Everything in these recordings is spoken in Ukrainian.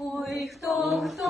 Ой, хто, хто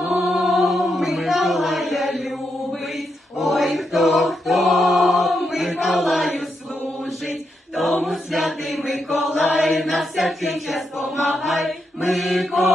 Миколая любить, ой, хто, хто Миколаю служить, тому святий Миколай на всякий час помагай Миколаю.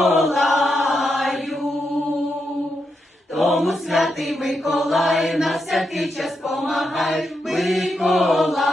Тому святий Миколай на всякий час помагай Миколаю.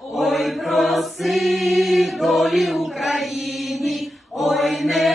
Ой, проси долі Україні, ой,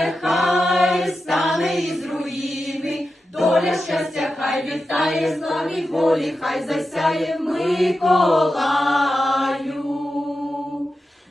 нехай стане із руїни, доля щастя хай вітає, славі волі, хай засяє Миколаю.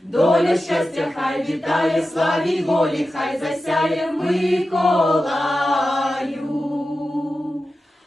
Доля щастя хай вітає, славі волі, хай засяє Миколаю.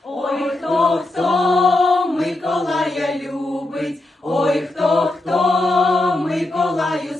Ой, хто, хто Миколая любить, ой, хто, хто Миколаю